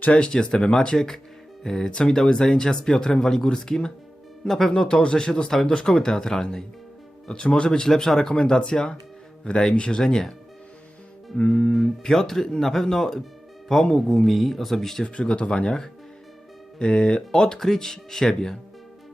Cześć, jestem Maciek. Y, Co mi dały zajęcia z Piotrem Waligórskim? Na pewno to, że się dostałem do szkoły teatralnej. No, czy może być lepsza rekomendacja? Wydaje mi się, że nie. Mm, Piotr na pewno pomógł mi osobiście w przygotowaniach y, odkryć siebie.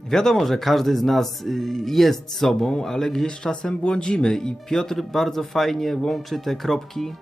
Wiadomo, że każdy z nas y, jest sobą, ale gdzieś czasem błądzimy i Piotr bardzo fajnie łączy te kropki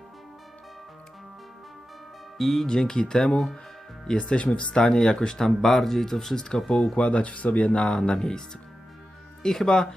i dzięki temu jesteśmy w stanie jakoś tam bardziej to wszystko poukładać w sobie na, na miejscu. I chyba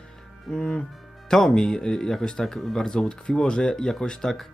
mm, to mi y, jakoś tak bardzo utkwiło, że jakoś tak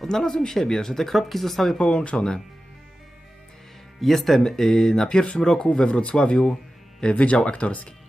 odnalazłem siebie, że te kropki zostały połączone. Jestem y, na pierwszym roku we Wrocławiu Wydział Aktorski.